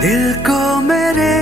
दिल को मेरे,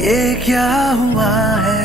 ये क्या हुआ है?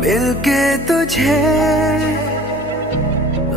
मिलके तुझे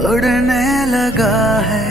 उड़ने लगा है।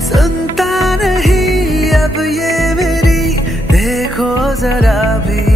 सुनता नहीं अब ये मेरी, देखो जरा भी।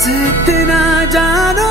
बस इतना जानो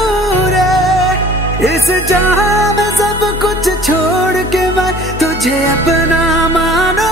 रे, इस जहाँ में सब कुछ छोड़ के मैं तुझे अपना मानो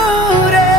रे।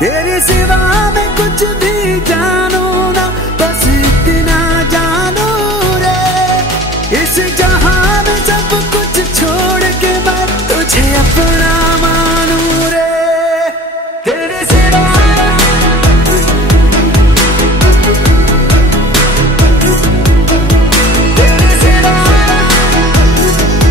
तेरे सिवा में कुछ भी जानू ना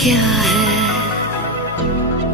क्या है?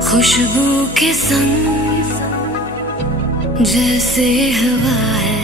खुशबू के संग जैसे हवा है।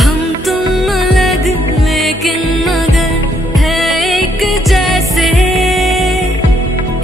हम तुम अलग, लेकिन मगर है एक जैसे।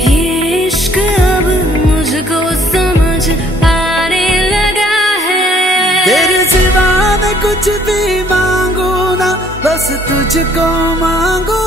ये इश्क अब मुझको समझ आने लगा है। तेरे सिवा मैं कुछ भी मांगू ना, बस तुझको मांगू।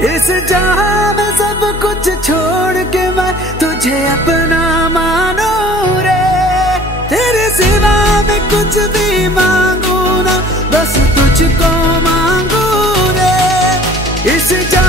इस जहाँ में सब कुछ छोड़ के मैं तुझे अपना मानो रे। तेरे सिवा में कुछ भी मांगू ना, बस तुझको मांगू रे। इस जहाँ